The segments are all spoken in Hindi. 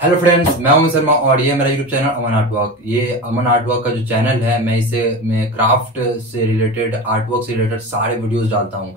हेलो फ्रेंड्स मैं अमन शर्मा और ये मेरा यूट्यूब चैनल अमन आर्टवर्क ये अमन आर्टवर्क का जो चैनल है, मैं इसे, मैं क्राफ्ट से रिलेटेड आर्टवर्क से रिलेटेड सारे वीडियोस डालता हूँ।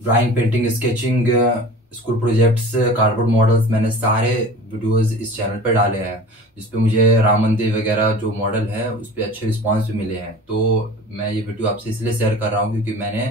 Drawing painting sketching school projects cardboard models मैंने सारे वीडियोस इस चैनल पे डाले हैं, जिसपे मुझे राम मंदिर वगैरह जो मॉडल है उस पर अच्छे रिस्पॉन्स भी मिले हैं। तो मैं ये वीडियो आपसे इसलिए शेयर कर रहा हूँ क्योंकि मैंने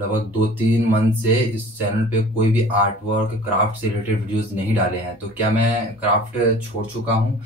लगभग दो तीन मंथ से इस चैनल पे कोई भी आर्ट वर्क क्राफ्ट से रिलेटेड वीडियोस नहीं डाले हैं। तो क्या मैं क्राफ्ट छोड़ चुका हूँ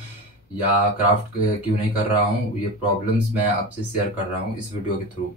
या क्राफ्ट क्यों नहीं कर रहा हूँ, ये प्रॉब्लम्स मैं आपसे शेयर कर रहा हूँ इस वीडियो के थ्रू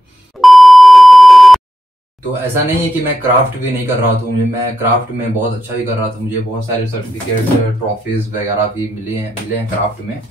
तो ऐसा नहीं है कि मैं क्राफ्ट भी नहीं कर रहा था, मुझे, मैं क्राफ्ट में बहुत अच्छा भी कर रहा था, मुझे बहुत सारे सर्टिफिकेट ट्रॉफीज वगैरह भी मिले हैं मिले हैं क्राफ्ट में।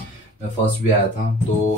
मैं फ़र्स्ट भी आया था तो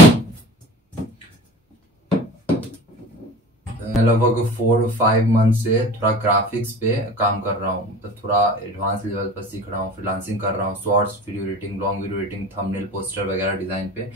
लगभग फोर फाइव मंथ से थोड़ा ग्राफिक्स पे काम कर रहा हूँ मतलब तो थोड़ा एडवांस लेवल पर सीख रहा हूँ फ्रीलांसिंग कर रहा हूँ shorts video editing long video editing thumbnail poster वगैरह डिज़ाइन पे।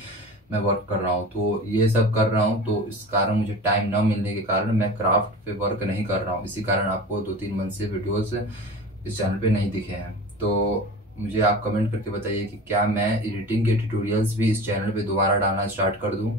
मैं वर्क कर रहा हूँ तो ये सब कर रहा हूँ तो इस कारण मुझे टाइम ना मिलने के कारण मैं क्राफ्ट पे वर्क नहीं कर रहा हूँ। इसी कारण आपको दो तीन मंथ से वीडियोस इस चैनल पे नहीं दिखे हैं। तो मुझे आप कमेंट करके बताइए कि क्या मैं एडिटिंग के ट्यूटोरियल्स भी इस चैनल पे दोबारा डालना स्टार्ट कर दूँ,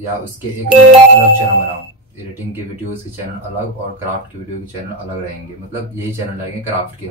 या उसके एक अलग चैनल बनाऊँ? एडिटिंग के वीडियोस के चैनल अलग और क्राफ्ट के वीडियो के चैनल अलग रहेंगे। मतलब यही चैनल रहेंगे क्राफ्ट के।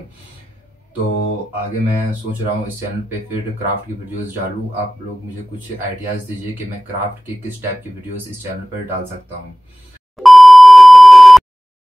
तो आगे मैं सोच रहा हूँ इस चैनल पे फिर क्राफ्ट की वीडियोस डालूँ। आप लोग मुझे कुछ आइडियाज़ दीजिए कि मैं क्राफ्ट के किस टाइप की वीडियोस इस चैनल पर डाल सकता हूँ।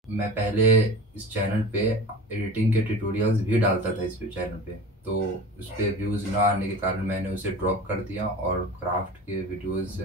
मैं पहले इस चैनल पे एडिटिंग के ट्यूटोरियल्स भी डालता था इस चैनल पे। तो उस पर व्यूज़ ना आने के कारण मैंने उसे ड्रॉप कर दिया और क्राफ्ट के वीडियोस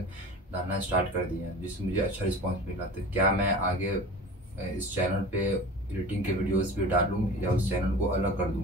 डालना स्टार्ट कर दिया जिससे मुझे अच्छा रिस्पॉन्स मिला। तो क्या मैं आगे इस चैनल पे एडिटिंग के वीडियोस भी डालूं या उस चैनल को अलग कर दूँ।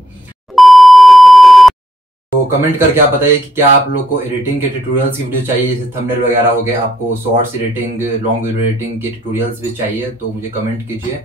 तो कमेंट करके आप बताइए कि क्या आप लोग को एडिटिंग के ट्यूटोरियल्स की वीडियो चाहिए, जैसे थंबनेल वगैरह हो गए आपको shorts editing long video editing के ट्यूटोरियल्स भी चाहिए तो मुझे कमेंट कीजिए,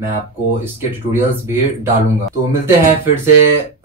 मैं आपको इसके ट्यूटोरियल्स भी डालूँगा। तो मिलते हैं फिर से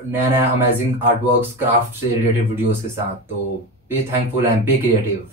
नया नया अमेजिंग आर्टवर्क्स क्राफ्ट से रिलेटेड वीडियोस के साथ। तो be thankful and be creative